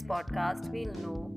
today's podcast, we'll know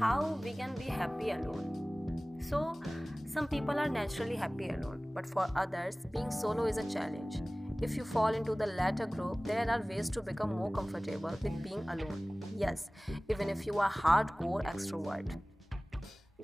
how we can be happy alone. So, some people are naturally happy alone, but for others, being solo is a challenge. If you fall into the latter group, there are ways to become more comfortable with being alone. Yes, even if you are hardcore extrovert.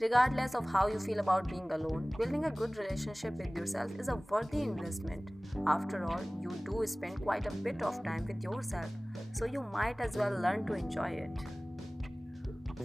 Regardless of how you feel about being alone, building a good relationship with yourself is a worthy investment. After all, you do spend quite a bit of time with yourself, so you might as well learn to enjoy it.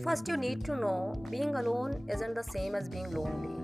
First, you need to know being alone isn't the same as being lonely.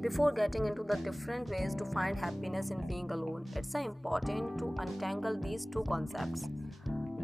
Before getting into the different ways to find happiness in being alone, it's important to untangle these two concepts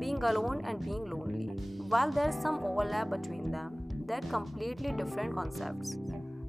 being alone and being lonely. While there's some overlap between them, they're completely different concepts.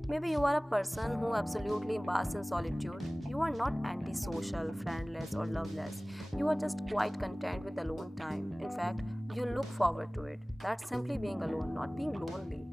Maybe you are a person who absolutely basks in solitude. You are not antisocial, friendless, or loveless. You are just quite content with alone time. In fact, you look forward to it. That's simply being alone, not being lonely.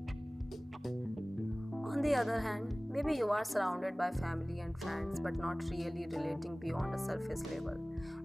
On the other hand, maybe you are surrounded by family and friends but not really relating beyond a surface level,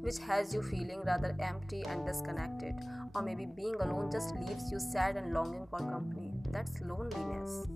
which has you feeling rather empty and disconnected. Or maybe being alone just leaves you sad and longing for company. That's loneliness.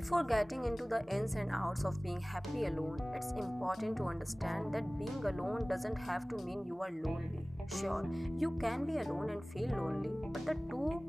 Before getting into the ins and outs of being happy alone, it's important to understand that being alone doesn't have to mean you are lonely. Sure, you can be alone and feel lonely, but the two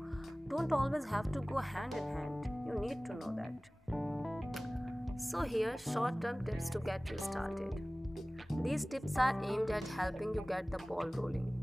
don't always have to go hand in hand. You need to know that. So, here short term tips to get you started. These tips are aimed at helping you get the ball rolling.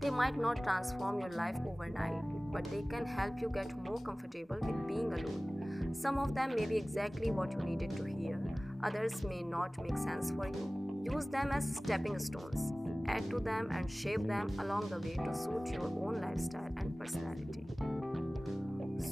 They might not transform your life overnight, but they can help you get more comfortable with being alone. Some of them may be exactly what you needed to hear, others may not make sense for you. Use them as stepping stones. Add to them and shape them along the way to suit your own lifestyle and personality.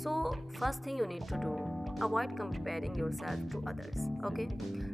So, first thing you need to do avoid comparing yourself to others okay?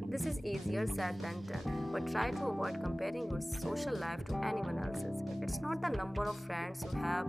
This is easier said than done but try to avoid comparing your social life to anyone else's. It's not the number of friends you have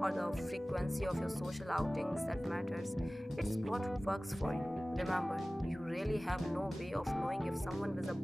or the frequency of your social outings that matters. It's what works for you. Remember you really have no way of knowing if someone with a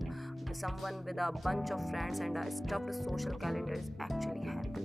someone with a bunch of friends and a stuffed social calendar is actually happy.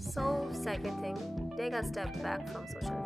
So second thing take a step back from social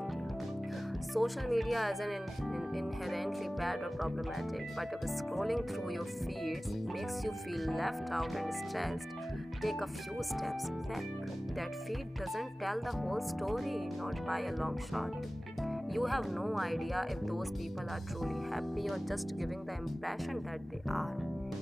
social media isn't in, in, inherently bad or problematic, but if scrolling through your feeds makes you feel left out and stressed, take a few steps back. That feed doesn't tell the whole story, not by a long shot. You have no idea if those people are truly happy or just giving the impression that they are.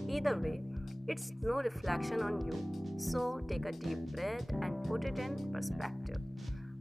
Either way, it's no reflection on you. So take a deep breath and put it in perspective.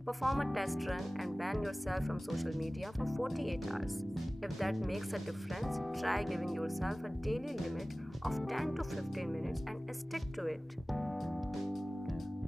Perform a test run and ban yourself from social media for 48 hours. If that makes a difference, try giving yourself a daily limit of 10 to 15 minutes and stick to it.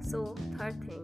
So, third thing,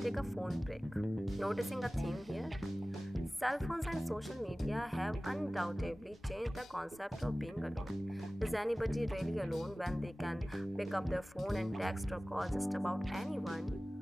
take a phone break. Noticing a theme here? Cell phones and social media have undoubtedly changed the concept of being alone. Is anybody really alone when they can pick up their phone and text or call just about anyone?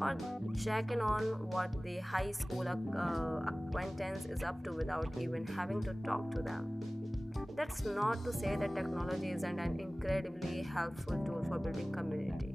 Or checking on what the high school uh, acquaintance is up to without even having to talk to them. That's not to say that technology isn't an incredibly helpful tool for building community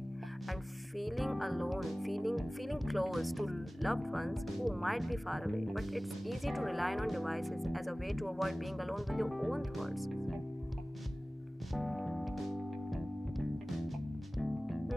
and feeling alone, feeling feeling close to loved ones who might be far away. But it's easy to rely on devices as a way to avoid being alone with your own thoughts.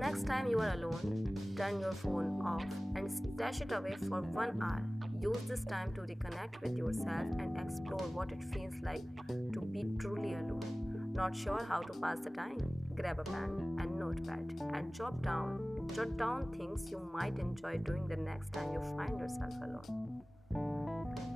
Next time you are alone, turn your phone off and stash it away for one hour. Use this time to reconnect with yourself and explore what it feels like to be truly alone. Not sure how to pass the time? Grab a pen and notepad and jot down jot down things you might enjoy doing the next time you find yourself alone.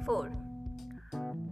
4.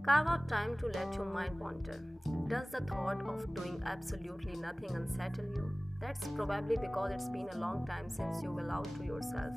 Carve out time to let your mind wander. Does the thought of doing absolutely nothing unsettle you? That's probably because it's been a long time since you've allowed to yourself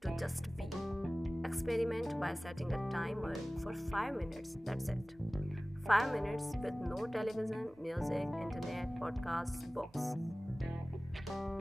to just be. Experiment by setting a timer for 5 minutes. That's it. 5 minutes with no television, music, internet, podcasts, books.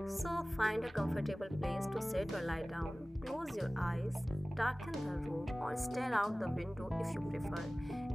So find a comfortable place to sit or lie down. Close your eyes, darken the room, or stare out the window if you prefer.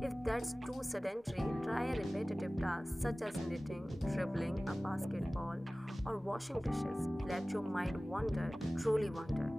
If that's too sedentary, try a repetitive task such as knitting, dribbling a basketball, or washing dishes. Let your mind wander, truly wander,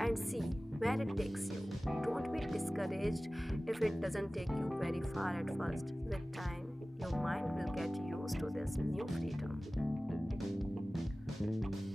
and see where it takes you. Don't be discouraged if it doesn't take you very far at first. With time, your mind will get used to this new freedom.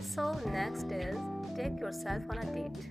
So, next is take yourself on a date.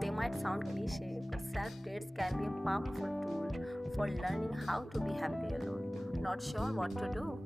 They might sound cliche, but self dates can be a powerful tool for learning how to be happy alone. Not sure what to do?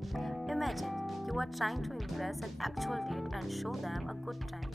Imagine you are trying to impress an actual date and show them a good time.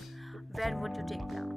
Where would you take them?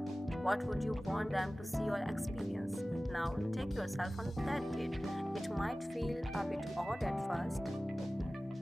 What would you want them to see or experience? Now, take yourself on that date. It might feel a bit odd at first,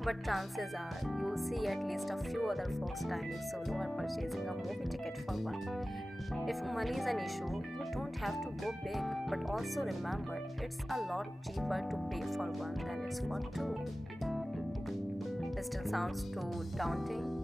but chances are you'll see at least a few other folks dining solo or purchasing a movie ticket for one. If money is an issue, you don't have to go big, but also remember it's a lot cheaper to pay for one than it's for two. It still sounds too daunting.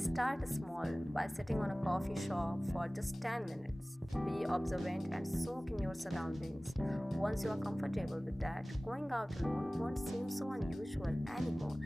Start small by sitting on a coffee shop for just 10 minutes. Be observant and soak in your surroundings. Once you are comfortable with that, going out alone won't seem so unusual anymore.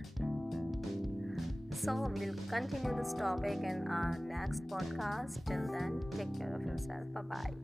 So, we'll continue this topic in our next podcast. Till then, take care of yourself. Bye bye.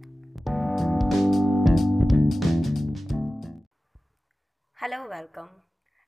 Hello, welcome.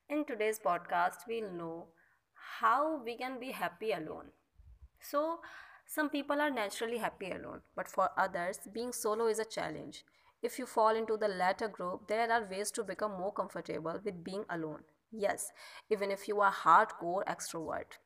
In today's podcast, we'll know how we can be happy alone. So, some people are naturally happy alone, but for others, being solo is a challenge. If you fall into the latter group, there are ways to become more comfortable with being alone. Yes, even if you are hardcore extrovert.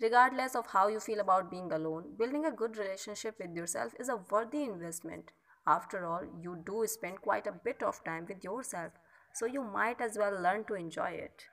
Regardless of how you feel about being alone, building a good relationship with yourself is a worthy investment. After all, you do spend quite a bit of time with yourself, so you might as well learn to enjoy it.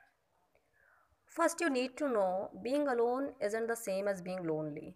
First, you need to know being alone isn't the same as being lonely.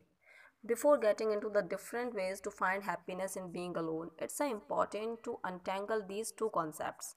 Before getting into the different ways to find happiness in being alone, it's important to untangle these two concepts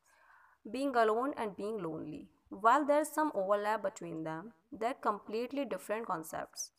being alone and being lonely. While there's some overlap between them, they're completely different concepts.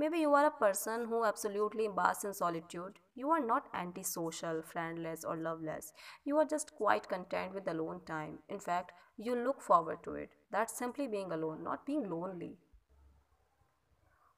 Maybe you are a person who absolutely basks in solitude. You are not antisocial, friendless, or loveless. You are just quite content with alone time. In fact, you look forward to it. That's simply being alone, not being lonely.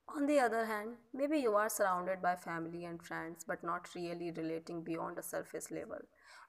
On the other hand, maybe you are surrounded by family and friends but not really relating beyond a surface level,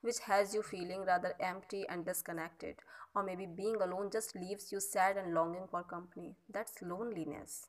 which has you feeling rather empty and disconnected. Or maybe being alone just leaves you sad and longing for company. That's loneliness.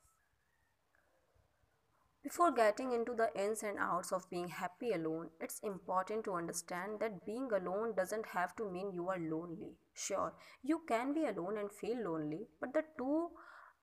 Before getting into the ins and outs of being happy alone, it's important to understand that being alone doesn't have to mean you are lonely. Sure, you can be alone and feel lonely, but the two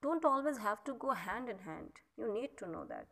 don't always have to go hand in hand. You need to know that.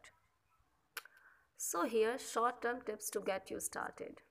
So, here short term tips to get you started.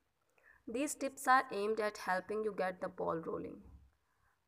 These tips are aimed at helping you get the ball rolling.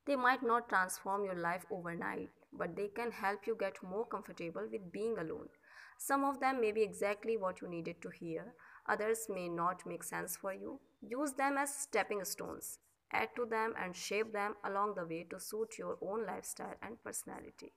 They might not transform your life overnight, but they can help you get more comfortable with being alone some of them may be exactly what you needed to hear, others may not make sense for you. Use them as stepping stones. Add to them and shape them along the way to suit your own lifestyle and personality.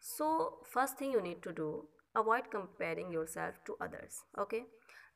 So, first thing you need to do avoid comparing yourself to others. Okay,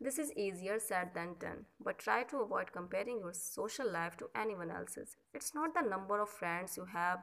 this is easier said than done, but try to avoid comparing your social life to anyone else's. It's not the number of friends you have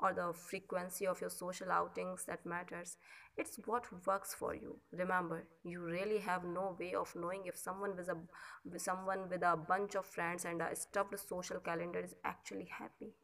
or the frequency of your social outings that matters. It's what works for you. Remember, you really have no way of knowing if someone with a someone with a bunch of friends and a stuffed social calendar is actually happy.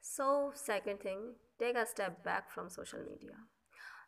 So, second thing, take a step back from social media.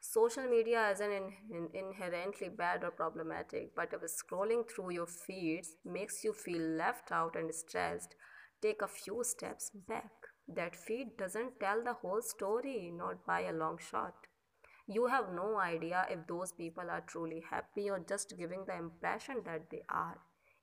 Social media isn't in, in, inherently bad or problematic, but if scrolling through your feeds makes you feel left out and stressed, take a few steps back. That feed doesn't tell the whole story, not by a long shot. You have no idea if those people are truly happy or just giving the impression that they are.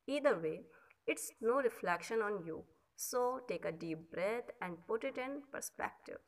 Either way, it's no reflection on you. So take a deep breath and put it in perspective.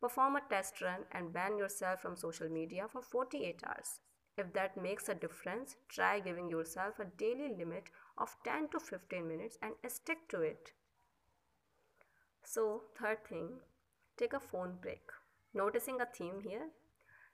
Perform a test run and ban yourself from social media for 48 hours. If that makes a difference, try giving yourself a daily limit of 10 to 15 minutes and stick to it. So, third thing, take a phone break. Noticing a theme here?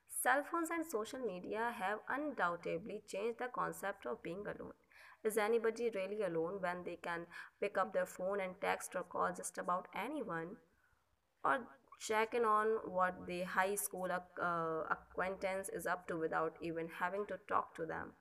Cell phones and social media have undoubtedly changed the concept of being alone. Is anybody really alone when they can pick up their phone and text or call just about anyone? Or check in on what the high school uh, acquaintance is up to without even having to talk to them?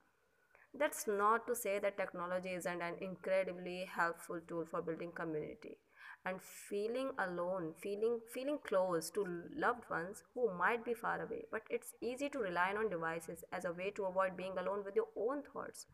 That's not to say that technology isn't an incredibly helpful tool for building community and feeling alone, feeling feeling close to loved ones who might be far away. But it's easy to rely on devices as a way to avoid being alone with your own thoughts.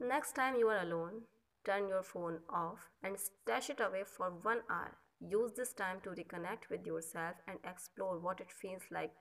Next time you are alone, turn your phone off and stash it away for one hour. Use this time to reconnect with yourself and explore what it feels like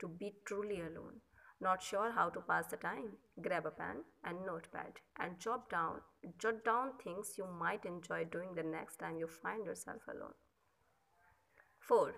to be truly alone. Not sure how to pass the time? Grab a pen and notepad and jot down jot down things you might enjoy doing the next time you find yourself alone. 4.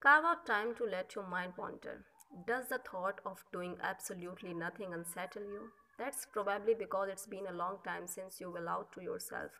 Carve out time to let your mind wander. Does the thought of doing absolutely nothing unsettle you? That's probably because it's been a long time since you've allowed to yourself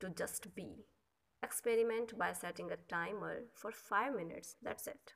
to just be. Experiment by setting a timer for 5 minutes. That's it.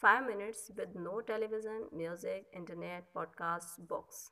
5 minutes with no television, music, internet, podcasts, books.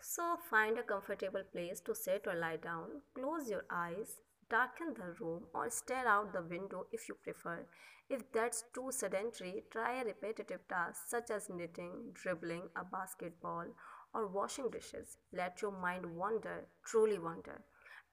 So find a comfortable place to sit or lie down, close your eyes, darken the room or stare out the window if you prefer. If that's too sedentary, try a repetitive task such as knitting, dribbling a basketball, or washing dishes. Let your mind wander, truly wander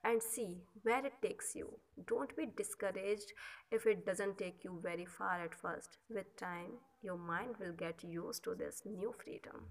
and see where it takes you. Don't be discouraged if it doesn't take you very far at first. With time, your mind will get used to this new freedom.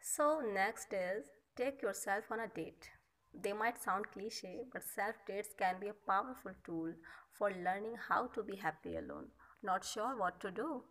So, next is take yourself on a date. They might sound cliche, but self dates can be a powerful tool for learning how to be happy alone. Not sure what to do?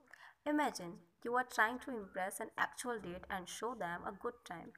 Imagine you are trying to impress an actual date and show them a good time.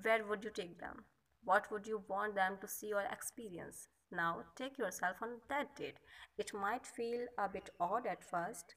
Where would you take them? What would you want them to see or experience? Now take yourself on that date. It might feel a bit odd at first,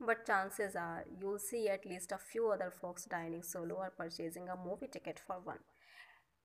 but chances are you'll see at least a few other folks dining solo or purchasing a movie ticket for one.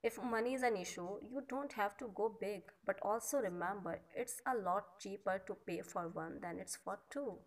If money is an issue, you don't have to go big, but also remember it's a lot cheaper to pay for one than it's for two.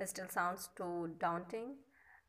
It still sounds too daunting?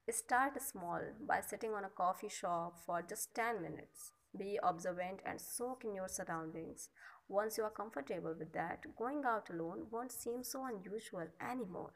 Start small by sitting on a coffee shop for just 10 minutes. Be observant and soak in your surroundings. Once you are comfortable with that, going out alone won't seem so unusual anymore.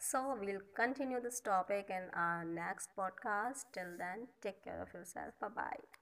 So, we'll continue this topic in our next podcast. Till then, take care of yourself. Bye bye.